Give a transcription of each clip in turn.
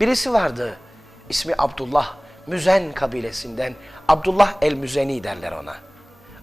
Birisi vardı. ismi Abdullah. Müzen kabilesinden. Abdullah el-Müzeni derler ona.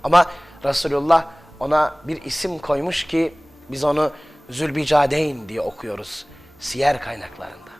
Ama Resulullah ona bir isim koymuş ki biz onu Zülbicadeyn diye okuyoruz siyer kaynaklarında.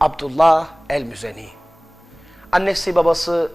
Abdullah el-Müzeni. Annesi babası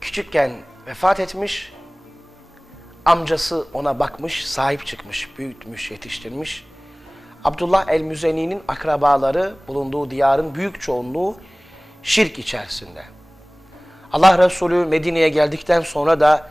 küçükken vefat etmiş. Amcası ona bakmış, sahip çıkmış, büyütmüş, yetiştirmiş. Abdullah el-Müzeni'nin akrabaları bulunduğu diyarın büyük çoğunluğu şirk içerisinde. Allah Resulü Medine'ye geldikten sonra da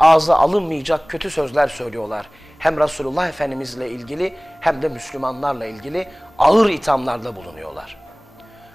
ağza alınmayacak kötü sözler söylüyorlar. Hem Resulullah Efendimizle ilgili hem de Müslümanlarla ilgili ağır ithamlarda bulunuyorlar.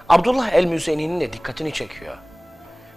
Abdullah el-Müzeni'nin de dikkatini çekiyor.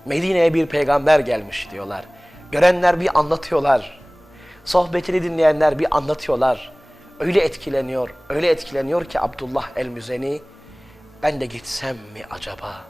Medine'ye bir peygamber gelmiş diyorlar. Görenler bir anlatıyorlar. Sohbetini dinleyenler bir anlatıyorlar. Öyle etkileniyor, öyle etkileniyor ki Abdullah el-Müzeni ben de gitsem mi acaba?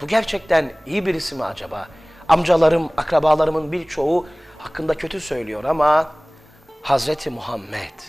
Bu gerçekten iyi birisi mi acaba? Amcalarım, akrabalarımın birçoğu hakkında kötü söylüyor ama Hazreti Muhammed,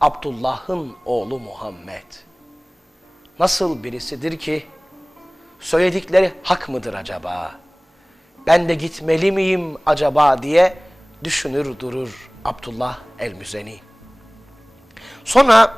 Abdullah'ın oğlu Muhammed nasıl birisidir ki söyledikleri hak mıdır acaba? Ben de gitmeli miyim acaba diye düşünür durur Abdullah el-Müzeni. Sonra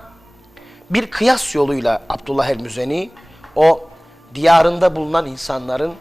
bir kıyas yoluyla Abdullah el-Müzeni o diyarında bulunan insanların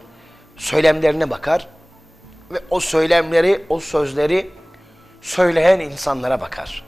söylemlerine bakar ve o söylemleri, o sözleri söyleyen insanlara bakar.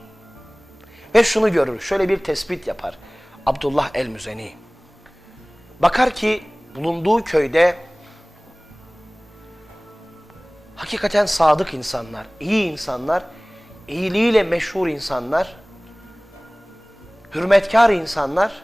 Ve şunu görür, şöyle bir tespit yapar Abdullah el-Müzeni. Bakar ki bulunduğu köyde hakikaten sadık insanlar, iyi insanlar, iyiliğiyle meşhur insanlar, hürmetkar insanlar,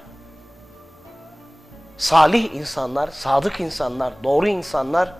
salih insanlar, sadık insanlar, doğru insanlar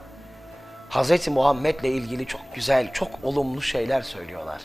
Hz. Muhammed'le ilgili çok güzel, çok olumlu şeyler söylüyorlar.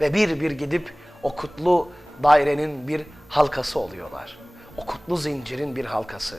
Ve bir bir gidip o kutlu dairenin bir halkası oluyorlar. O kutlu zincirin bir halkası.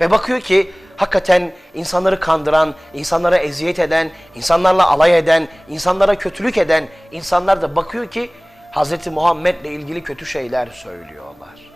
Ve bakıyor ki hakikaten insanları kandıran, insanlara eziyet eden, insanlarla alay eden, insanlara kötülük eden insanlar da bakıyor ki Hz. Muhammed'le ilgili kötü şeyler söylüyorlar.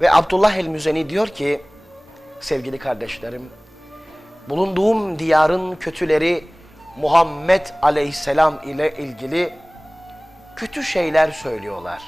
Ve Abdullah el-Müzeni diyor ki, sevgili kardeşlerim, bulunduğum diyarın kötüleri Muhammed aleyhisselam ile ilgili kötü şeyler söylüyorlar.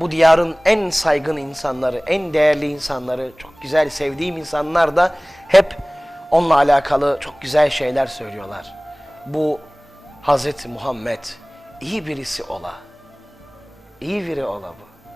Bu diyarın en saygın insanları, en değerli insanları, çok güzel sevdiğim insanlar da hep onunla alakalı çok güzel şeyler söylüyorlar. Bu Hazreti Muhammed iyi birisi ola. İyi biri ola bu.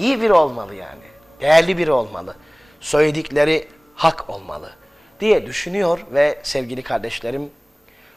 İyi biri olmalı yani. Değerli biri olmalı. Söyledikleri hak olmalı diye düşünüyor ve sevgili kardeşlerim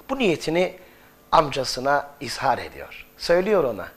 bu niyetini amcasına izhar ediyor. Söylüyor ona.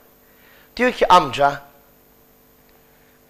Diyor ki amca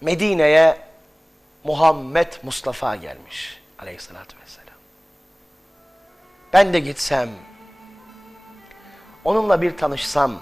Medine'ye Muhammed Mustafa gelmiş aleyhissalatü vesselam. Ben de gitsem onunla bir tanışsam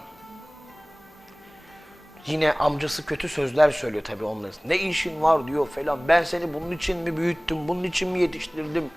yine amcası kötü sözler söylüyor tabii onların. Ne işin var diyor falan. Ben seni bunun için mi büyüttüm, bunun için mi yetiştirdim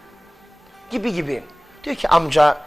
gibi gibi. Diyor ki amca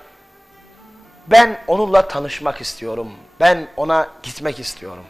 ben onunla tanışmak istiyorum. Ben ona gitmek istiyorum.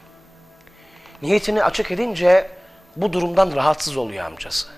Niyetini açık edince bu durumdan rahatsız oluyor amcası.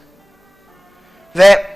Ve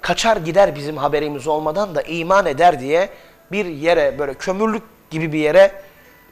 kaçar gider bizim haberimiz olmadan da iman eder diye bir yere böyle kömürlük gibi bir yere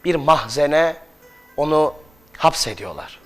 bir mahzene onu hapsediyorlar.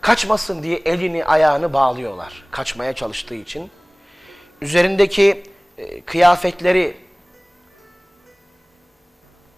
Kaçmasın diye elini ayağını bağlıyorlar kaçmaya çalıştığı için. Üzerindeki e, kıyafetleri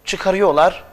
çıkarıyorlar.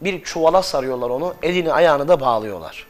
Bir çuvala sarıyorlar onu. Elini ayağını da bağlıyorlar.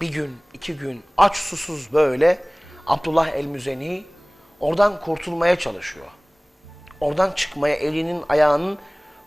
Bir gün, iki gün aç susuz böyle Abdullah el-Müzeni oradan kurtulmaya çalışıyor. Oradan çıkmaya elinin ayağının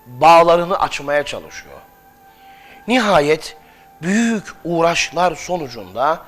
bağlarını açmaya çalışıyor. Nihayet büyük uğraşlar sonucunda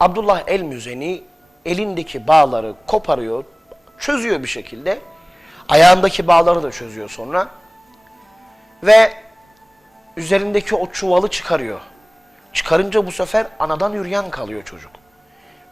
Abdullah el-Müzeni elindeki bağları koparıyor, çözüyor bir şekilde. Ayağındaki bağları da çözüyor sonra. Ve üzerindeki o çuvalı çıkarıyor. Çıkarınca bu sefer anadan yürüyen kalıyor çocuk.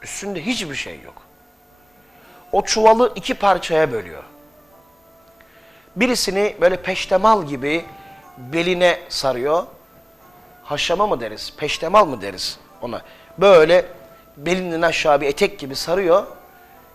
Üstünde hiçbir şey yok. O çuvalı iki parçaya bölüyor. Birisini böyle peştemal gibi beline sarıyor. haşlama mı deriz, peştemal mı deriz ona. Böyle belinden aşağı bir etek gibi sarıyor.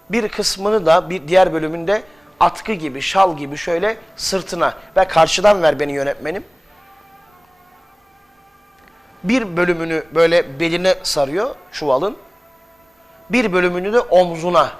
Bir kısmını da bir diğer bölümünde atkı gibi, şal gibi şöyle sırtına ve karşıdan ver beni yönetmenim. Bir bölümünü böyle beline sarıyor çuvalın. Bir bölümünü de omzuna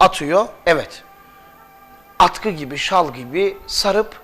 atıyor. Evet. Atkı gibi, şal gibi sarıp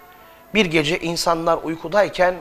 bir gece insanlar uykudayken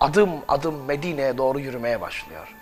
adım adım Medine'ye doğru yürümeye başlıyor.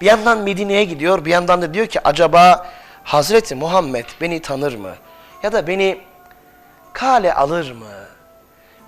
Bir yandan Medine'ye gidiyor, bir yandan da diyor ki acaba Hazreti Muhammed beni tanır mı? Ya da beni kale alır mı?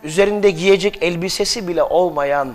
Üzerinde giyecek elbisesi bile olmayan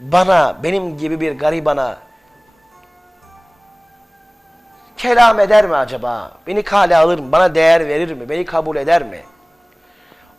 bana, benim gibi bir garibana kelam eder mi acaba? Beni kale alır mı? Bana değer verir mi? Beni kabul eder mi?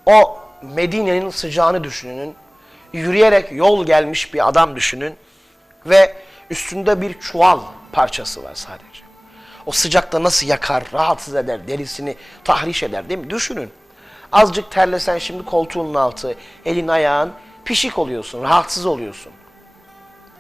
O Medine'nin sıcağını düşünün. Yürüyerek yol gelmiş bir adam düşünün. Ve üstünde bir çuval parçası var sadece. O sıcakta nasıl yakar, rahatsız eder, derisini tahriş eder değil mi? Düşünün. Azıcık terlesen şimdi koltuğunun altı, elin ayağın pişik oluyorsun, rahatsız oluyorsun.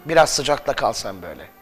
Biraz sıcakta kalsan böyle.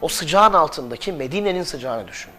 O sıcağın altındaki Medine'nin sıcağını düşün.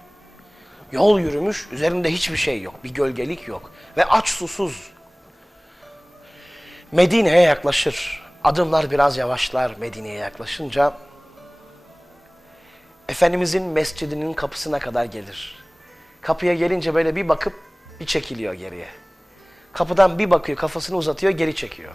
Yol yürümüş, üzerinde hiçbir şey yok, bir gölgelik yok. Ve aç susuz. Medine'ye yaklaşır. Adımlar biraz yavaşlar Medine'ye yaklaşınca. Efendimizin mescidinin kapısına kadar gelir. Kapıya gelince böyle bir bakıp bir çekiliyor geriye. Kapıdan bir bakıyor, kafasını uzatıyor, geri çekiyor.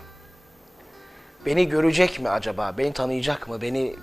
Beni görecek mi acaba? Beni tanıyacak mı? Beni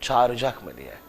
çağıracak mı diye.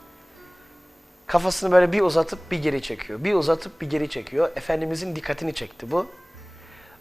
Kafasını böyle bir uzatıp bir geri çekiyor. Bir uzatıp bir geri çekiyor. Efendimizin dikkatini çekti bu.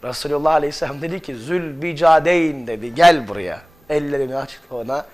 Resulullah Aleyhisselam dedi ki Zülbicadeyn dedi gel buraya. Ellerini açtı ona.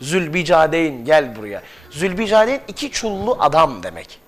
Zülbicadeyn gel buraya. Zülbicadeyn iki çullu adam demek.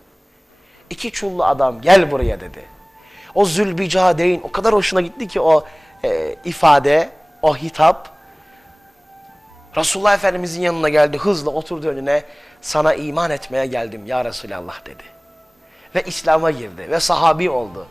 İki çullu adam gel buraya dedi. O Zülbicadeyn o kadar hoşuna gitti ki o e, ifade, o hitap. Resulullah Efendimizin yanına geldi hızla oturdu önüne. Sana iman etmeye geldim ya Resulallah dedi. Ve İslam'a girdi ve sahabi oldu.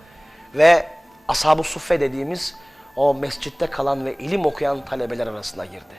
Ve Ashab-ı Suffe dediğimiz o mescitte kalan ve ilim okuyan talebeler arasına girdi.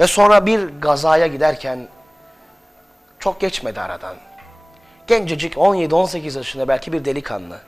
Ve sonra bir gazaya giderken çok geçmedi aradan. Gencecik 17-18 yaşında belki bir delikanlı.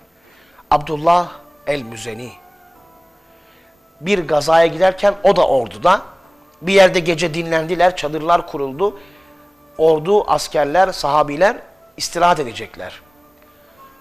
Abdullah el-Müzeni. Bir gazaya giderken o da orduda. Bir yerde gece dinlendiler, çadırlar kuruldu. Ordu, askerler, sahabiler istirahat edecekler.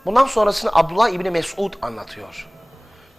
Bundan sonrasını Abdullah İbni Mesud anlatıyor.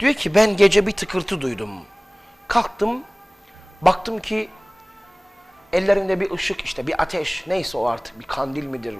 Diyor ki ben gece bir tıkırtı duydum. Kalktım, baktım ki ellerinde bir ışık işte bir ateş neyse o artık bir kandil midir,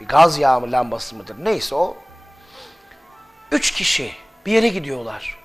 bir gaz yağı lambası mıdır neyse o. Üç kişi bir yere gidiyorlar.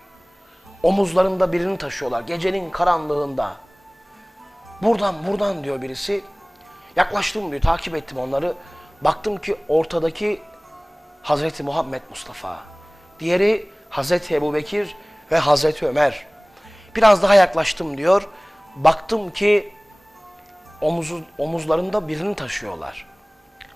Omuzlarında birini taşıyorlar gecenin karanlığında. Buradan buradan diyor birisi. Yaklaştım diyor takip ettim onları. Baktım ki ortadaki Hazreti Muhammed Mustafa. Diğeri Hazreti Ebu Bekir ve Hazreti Ömer. Biraz daha yaklaştım diyor. Baktım ki omuzu, omuzlarında birini taşıyorlar.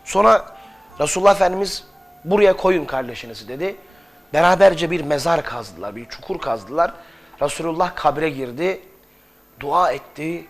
Sonra Resulullah Efendimiz buraya koyun kardeşinizi dedi. Beraberce bir mezar kazdılar, bir çukur kazdılar. Resulullah kabre girdi, dua etti.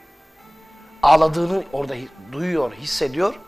Ağladığını orada duyuyor, hissediyor.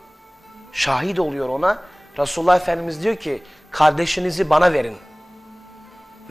Şahit oluyor ona. Resulullah Efendimiz diyor ki kardeşinizi bana verin.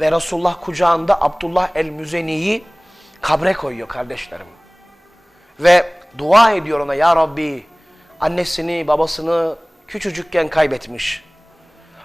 Ve Resulullah kucağında Abdullah el-Müzeni'yi kabre koyuyor kardeşlerim. Ve dua ediyor ona ya Rabbi annesini babasını küçücükken kaybetmiş.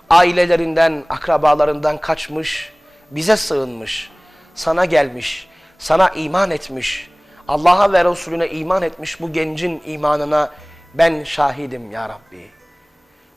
Ailelerinden, akrabalarından kaçmış, bize sığınmış, sana gelmiş, sana iman etmiş, Allah'a ve Resulüne iman etmiş bu gencin imanına ben şahidim ya Rabbi.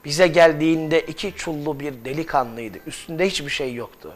Bize geldiğinde iki çullu bir delikanlıydı. Üstünde hiçbir şey yoktu.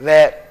Ve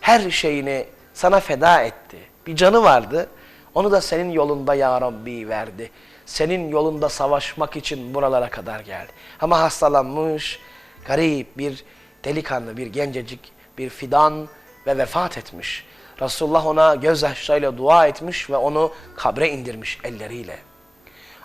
her şeyini sana feda etti. Bir canı vardı. Onu da senin yolunda ya Rabbi verdi. Senin yolunda savaşmak için buralara kadar geldi. Ama hastalanmış, garip bir delikanlı, bir gencecik, bir fidan ve vefat etmiş. Resulullah ona gözyaşlarıyla dua etmiş ve onu kabre indirmiş elleriyle.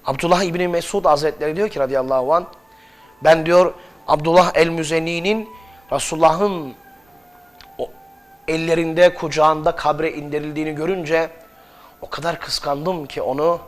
Abdullah İbni Mesud Hazretleri diyor ki radıyallahu anh, ben diyor Abdullah el-Müzeni'nin Resulullah'ın ellerinde kucağında kabre indirildiğini görünce O kadar kıskandım ki onu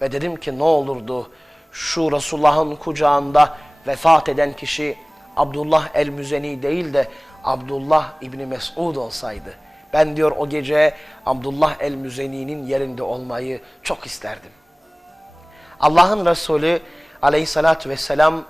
ve dedim ki ne olurdu şu Resulullah'ın kucağında vefat eden kişi Abdullah el-Müzeni değil de Abdullah İbni Mesud olsaydı. Ben diyor o gece Abdullah el-Müzeni'nin yerinde olmayı çok isterdim. Allah'ın Resulü aleyhissalatü vesselam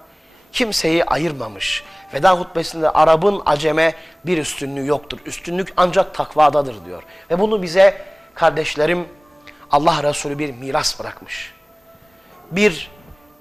kimseyi ayırmamış. Veda hutbesinde Arap'ın aceme bir üstünlüğü yoktur. Üstünlük ancak takvadadır diyor. Ve bunu bize kardeşlerim Allah Resulü bir miras bırakmış. Bir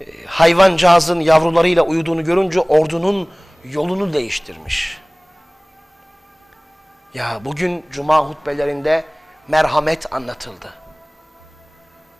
e, hayvancağızın yavrularıyla uyuduğunu görünce ordunun yolunu değiştirmiş. Ya bugün cuma hutbelerinde merhamet anlatıldı.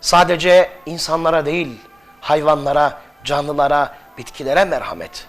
Sadece insanlara değil, hayvanlara, canlılara, bitkilere merhamet.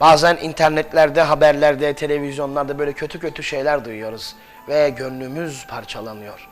Bazen internetlerde, haberlerde, televizyonlarda böyle kötü kötü şeyler duyuyoruz ve gönlümüz parçalanıyor.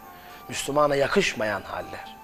Müslümana yakışmayan haller.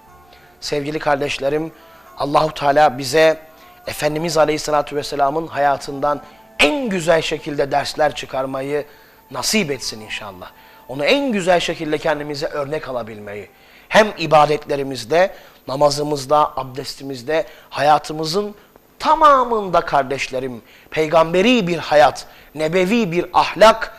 Sevgili kardeşlerim, Allahu Teala bize Efendimiz Aleyhisselatü Vesselam'ın hayatından en güzel şekilde dersler çıkarmayı nasip etsin inşallah. Onu en güzel şekilde kendimize örnek alabilmeyi. Hem ibadetlerimizde, namazımızda, abdestimizde, hayatımızın tamamında kardeşlerim, peygamberi bir hayat, nebevi bir ahlak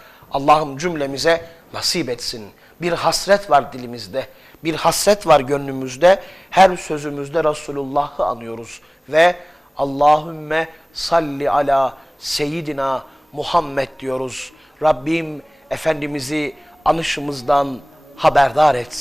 Allah'ım cümlemize nasip etsin. Bir hasret var dilimizde, bir hasret var gönlümüzde. Her sözümüzde Resulullah'ı anıyoruz ve Allahümme salli ala seyyidina Muhammed diyoruz. Rabbim Efendimiz'i anışımızdan haberdar etsin.